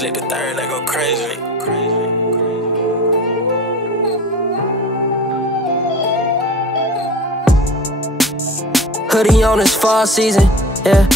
Slick the third, let go crazy. Hoodie on this fall season, yeah.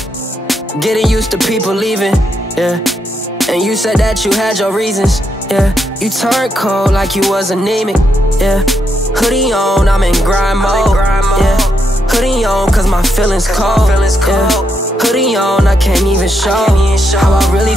Getting used to people leaving, yeah. And you said that you had your reasons, yeah. You turned cold like you was anemic, yeah. Hoodie on, I'm in grind mode, yeah. Hoodie on, cause my feelings cold, yeah. Hoodie on, I can't even show how I really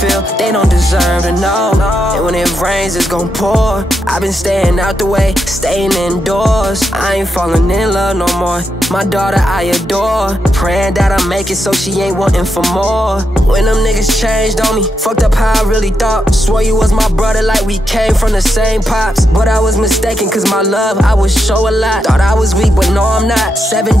feel. They don't deserve to know. And when it rains, it's gon' pour. I've been staying out the way, staying indoors. I ain't falling in love no more. My daughter I adore, praying that I make it so she ain't wanting for more. When them niggas changed on me, fucked up how I really thought. Swore you was my brother like we came from the same pops. But I was mistaken cause my love I would show a lot. Thought I was weak, but no I'm not. Seven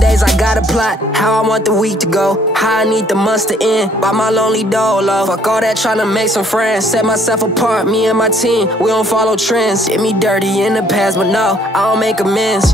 days I got a plot, how I want the week to go, how I need the months to end. By my lonely dolo. Fuck all that trying to make some friends. Set myself apart, me and my team, we don't follow trends. Did me dirty in the past, but no, I don't make amends.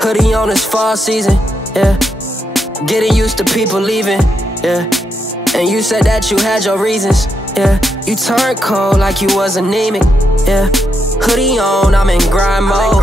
Hoodie on this fall season, yeah. Getting used to people leaving, yeah. And you said that you had your reasons, yeah. You turned cold like you was anemic, yeah. Hoodie on, I'm in grind mode.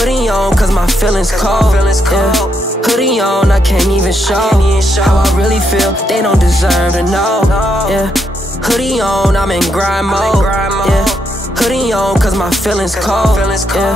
Hoodie on, cause my feelings cold, yeah. Hoodie on, I can't even show how I really feel. They don't deserve to know, yeah. Hoodie on, I'm in grind mode, yeah. Hoodie on, cause my feelings cold, yeah.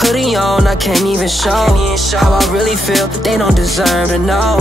Hoodie on, I can't even show how I really feel. They don't deserve to know.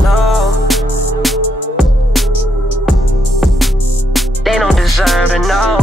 They don't deserve to know.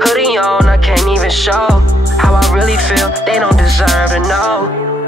Hoodie on, I can't even show how I really feel. They don't deserve to know.